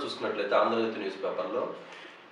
చూసుకున్నట్లయితే ఆంధ్రజ్యోతి న్యూస్ పేపర్లో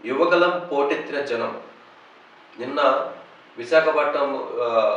యువగలం పోటెత్తిన జనం నిన్న విశాఖపట్నం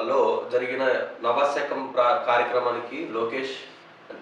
లో జరిగిన నవశకం ప్రా- కార్యక్రమానికి లోకేష్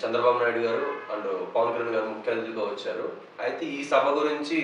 చంద్రబాబు నాయుడు గారు అండ్ పవన్ కళ్యాణ్ గారు ముఖ్య అతిథిగా వచ్చారు. అయితే ఈ సభ గురించి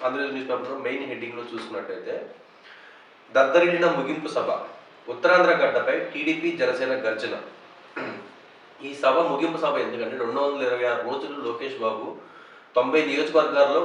ఆంధ్రజ్యోతి న్యూస్ పేపర్లో మెయిన్ హెడ్డింగ్లో చూసుకున్నట్టయితే దద్దరిల్లిన ముగింపు సభ ఉత్తరాంధ్ర గడ్డపై టీడీపీ జనసేన గర్జన ఈ సభ ముగింపు సభ ఎందుకంటే రెండు వందల ఇరవై ఆరు రోజులు లోకేష్ బాబు తొంభై నియోజకవర్గాల్లో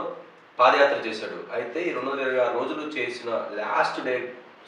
పాదయాత్ర చేశాడు. అయితే ఈ రెండు వందల ఇరవై ఆరు రోజులు చేసిన లాస్ట్ డే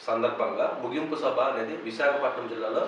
సందర్భంగా ముగింపు సభ అనేది విశాఖపట్నం జిల్లాలో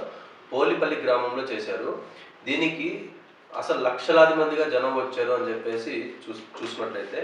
పోలిపల్లి గ్రామంలో చేశారు. దీనికి అసలు లక్షలాది మందిగా జనం వచ్చారు అని చెప్పేసి చూ చూసినట్లయితే.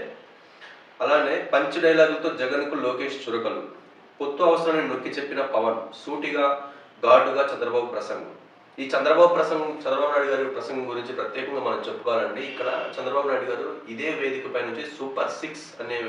అలానే పంచ్ డైలాగులతో జగన్కు లోకేష్ చురకలు. పొత్తు అవసరాన్ని నొక్కి చెప్పిన పవన్ సూటిగా ఘాటుగా చంద్రబాబు ప్రసంగం. ఈ చంద్రబాబు ప్రసంగం చంద్రబాబు నాయుడు గారి ప్రసంగం గురించి ప్రత్యేకంగా మనం చెప్పుకోవాలండి ఇక్కడ చంద్రబాబు నాయుడు గారు ఇదే వేదికపై నుంచి సూపర్ సిక్స్ అనే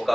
ఒక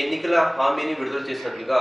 ఎన్నికల హామీని విడుదల చేసినట్లుగా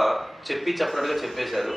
చెప్పి చెప్పినట్టుగా చెప్పేశారు.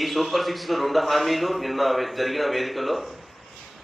ఈ సూపర్ సిక్స్లో రెండు హామీలు నిన్న జరిగిన వేదికలో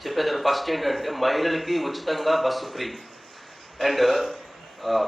చెప్పేశారు. ఫస్ట్ ఏంటంటే మహిళలకి ఉచితంగా బస్సు ఫ్రీ. అండ్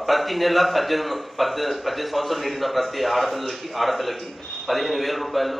ప్రతి నెల పద్దెనిమిది పద్దెనిమిది పద్దెనిమిది సంవత్సరాలు నిండిన ప్రతి ఆడపిల్లలకి ఆడపిల్లకి పదిహేను వేల రూపాయలు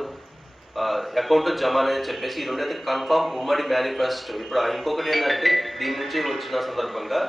అకౌంట్ జమ అనేది చెప్పేసి ఈ రెండైతే కన్ఫామ్ ఉమ్మడి మేనిఫెస్టో. ఇప్పుడు ఇంకొకటి ఏంటంటే దీని నుంచి వచ్చిన సందర్భంగా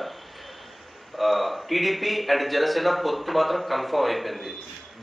టీడీపీ అండ్ జనసేన పొత్తు మాత్రం కన్ఫామ్ అయిపోయింది.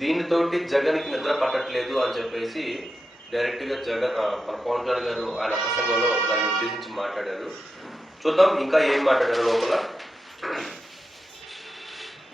దీనితోటి జగన్కి నిద్ర పట్టట్లేదు అని చెప్పేసి డైరెక్ట్గా జగన్ మన పవన్ కళ్యాణ్ గారు ఆయన ప్రసంగంలో దాన్ని ఉద్దేశించి మాట్లాడారు. చూద్దాం ఇంకా ఏం మాట్లాడారు లోపల.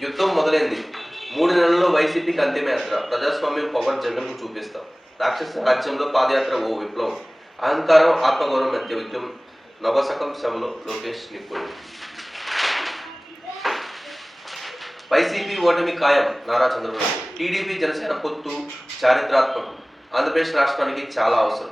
యుద్ధం మొదలైంది. మూడు నెలల్లో వైసీపీకి అంతిమయాత్ర ప్రజాస్వామ్యం పవన్ జగన్కు చూపిస్తాం. రాక్షస రాజ్యంలో పాదయాత్ర ఓ విప్లవం. అహంకారం ఆత్మగౌరవం మధ్య యుద్ధం. నవశకం సభలో లోకేష్ నిపుణుడు. వైసీపీ ఓటమి ఖాయం. నారా చంద్రబాబు. టీడీపీ జనసేన పొత్తు చారిత్రాత్మకం. ఆంధ్రప్రదేశ్ రాష్ట్రానికి చాలా అవసరం.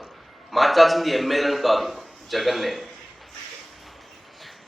మార్చాల్సింది ఎమ్మెల్యేలను కాదు జగన్నే.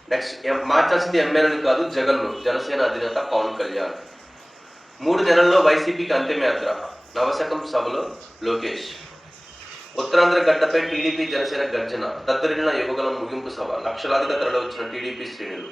నెక్స్ట్ మార్చాల్సింది ఎమ్మెల్యేలను కాదు జగన్ను. జనసేన అధినేత పవన్ కళ్యాణ్. మూడు నెలల్లో వైసీపీకి అంతిమయాత్ర నవశకం సభలో లోకేష్. ఉత్తరాంధ్ర గడ్డపై టీడీపీ జనసేన గర్జన. తద్దరిన యువగలం ముగింపు సభ. లక్షలాదిగా తరలివచ్చిన టీడీపీ శ్రేణులు.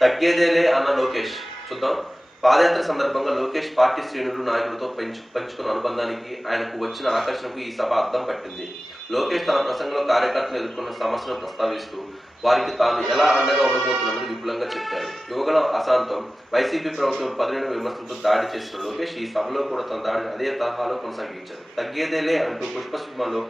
తగ్గేదేలే అన్న లోకేష్. చూద్దాం. పాదయాత్ర సందర్భంగా లోకేష్ పార్టీ శ్రేణులు నాయకులతో పెంచు పంచుకున్న అనుబంధానికి ఆయనకు వచ్చిన ఆకర్షణకు ఈ సభ అద్దం పట్టింది. లోకేష్ తన ప్రసంగంలో కార్యకర్తలు ఎదుర్కొన్న సమస్యలను ప్రస్తావిస్తూ వారికి తాను ఎలా అండగా ఉండబోతున్నది విపులంగా చెప్పారు. యువగల అశాంతం వైసీపీ ప్రభుత్వం పదిహేను విమర్శలతో దాడి చేసిన లోకేష్ ఈ సభలో కూడా తన దాడిని అదే తరహాలో కొనసాగించారు. తగ్గేదేలే అంటూ పుష్పశుభంలో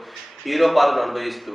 హీరో పాత్రను అనుభవిస్తూ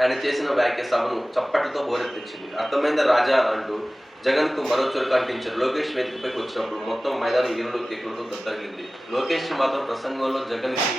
ఆయన చేసిన వ్యాఖ్య సభను చప్పట్లతో బోరెత్తించింది. అర్థమైందా రాజా అంటూ జగన్కు మరో చురక అంటించారు లోకేష్ వేదికపైకి వచ్చినప్పుడు మొత్తం మైదానం ఈరులు కేకులతో దద్దరిల్లింది లోకేష్ మాత్రం ప్రసంగంలో జగన్కి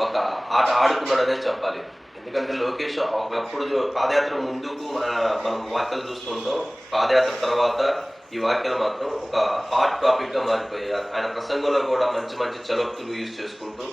ఒక ఆట ఆడుకున్నాడనే చెప్పాలి. ఎందుకంటే లోకేష్ ఒకప్పుడు పాదయాత్ర ముందుకు మన మనం వాక్యలు చూస్తుంటాం పాదయాత్ర తర్వాత ఈ వాక్యాలు మాత్రం ఒక హాట్ టాపిక్గా మారిపోయాయి. ఆయన ప్రసంగంలో కూడా మంచి మంచి చలోక్తులు యూజ్ చేసుకుంటూ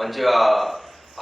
మంచిగా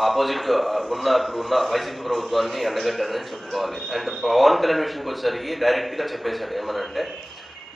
ఆపోజిట్ ఉన్న ఇప్పుడు ఉన్న వైసీపీ ప్రభుత్వాన్ని ఎండగట్టారని చెప్పుకోవాలి. అండ్ పవన్ కళ్యాణ్ విషయానికి వచ్చేసరికి డైరెక్ట్గా చెప్పేశాడు ఏమనంటే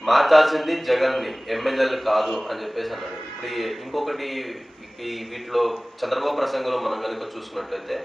మార్చాల్సింది జగన్ని ఎమ్మెల్యేలు కాదు అని చెప్పేసి అన్నాడు. ఇప్పుడు ఇంకొకటి వీటిలో చంద్రబాబు ప్రసంగంలో మనం కనుక చూసుకున్నట్లయితే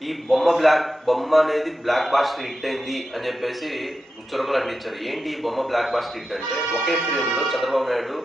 ఈ బొమ్మ బ్లాక్ బొమ్మ అనేది బ్లాక్ బాస్టర్ హిట్ అయింది అని చెప్పేసి చురుకులు అందించారు ఏంటి ఈ బొమ్మ బ్లాక్ బాస్టర్ హిట్ అంటే ఒకే ఫ్రేమ్లో చంద్రబాబు నాయుడు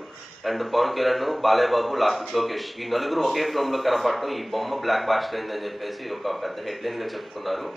అండ్ పవన్ కళ్యాణ్ బాలేబాబు లోకేష్ ఈ నలుగురు ఒకే ఫ్రేమ్ కనపడటం ఈ బొమ్మ బ్లాక్ బాస్టర్ అయింది అని చెప్పేసి ఒక పెద్ద హెడ్లైన్గా చెప్పుకున్నారు.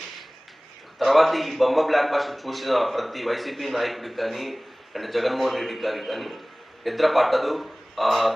తర్వాత ఈ బొమ్మ బ్లాక్ బాస్టర్ చూసిన ప్రతి వైసీపీ నాయకుడికి కానీ అండ్ జగన్మోహన్ రెడ్డి గారికి కానీ నిద్ర పట్టదు.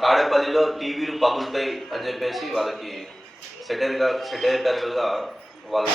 తాడేపల్లిలో టీవీలు పగులుతాయి అని చెప్పేసి వాళ్ళకి సెటైర్గా సెటైర్గా వాళ్ళు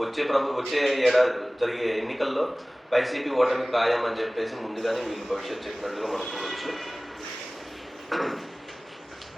వచ్చే ప్రభు వచ్చే ఏడాది జరిగే ఎన్నికల్లో వైసీపీ ఓటమి ఖాయం అని చెప్పేసి ముందుగానే వీళ్ళు భవిష్యత్ చెప్పినట్లుగా మనం చూడవచ్చు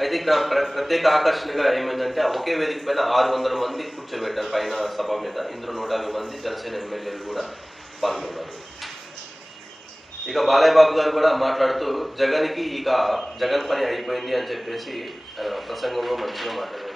అయితే ఇక్కడ ప్ర- ప్రత్యేక ఆకర్షణగా ఏమైందంటే ఒకే వేదిక పైన ఆరు వందల మంది కూర్చోబెట్టారు పైన సభ మీద. ఇందులో నూట యాభై మంది జనసేన ఎమ్మెల్యేలు కూడా పాల్గొన్నారు. ఇక బాలయ్య బాబు గారు కూడా మాట్లాడుతూ జగన్కి ఇక జగన్ పని అయిపోయింది అని చెప్పేసి ప్రసంగంలో మంచిగా మాట్లాడారు.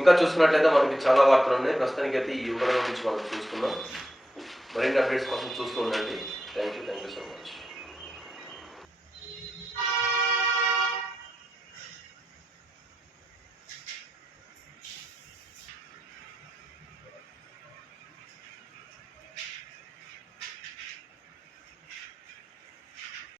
ఇంకా చూసుకున్నట్లయితే మనకి చాలా వార్తలు ఉన్నాయి. ప్రస్తుతానికి అయితే ఈ యువకుల గురించి మనం చూసుకున్నాం మరిన్ని అప్డేట్స్ కోసం చూస్తూ ఉండండి. Thank you thank you so much